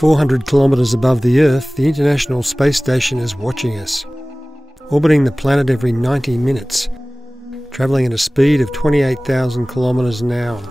Four hundred kilometres above the Earth, the International Space Station is watching us, orbiting the planet every 90 minutes, travelling at a speed of 28,000 kilometres an hour.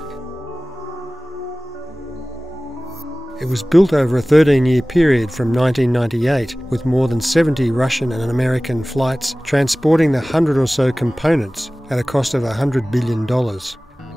It was built over a 13 year period from 1998 with more than 70 Russian and American flights transporting the 100 or so components at a cost of $100 billion.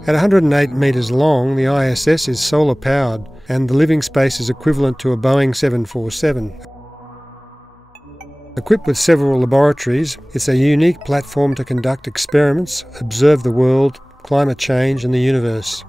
At 108 metres long, the ISS is solar powered and the living space is equivalent to a Boeing 747. Equipped with several laboratories, it's a unique platform to conduct experiments, observe the world, climate change, and the universe.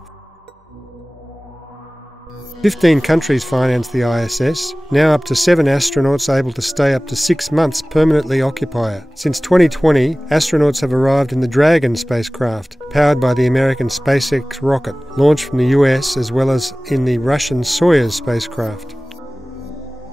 15 countries finance the ISS, now up to seven astronauts able to stay up to six months permanently occupy it. Since 2020, astronauts have arrived in the Dragon spacecraft, powered by the American SpaceX rocket, launched from the US as well as in the Russian Soyuz spacecraft.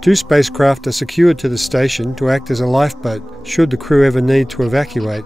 Two spacecraft are secured to the station to act as a lifeboat should the crew ever need to evacuate,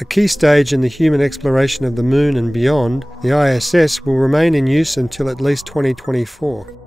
a key stage in the human exploration of the Moon and beyond, the ISS will remain in use until at least 2024.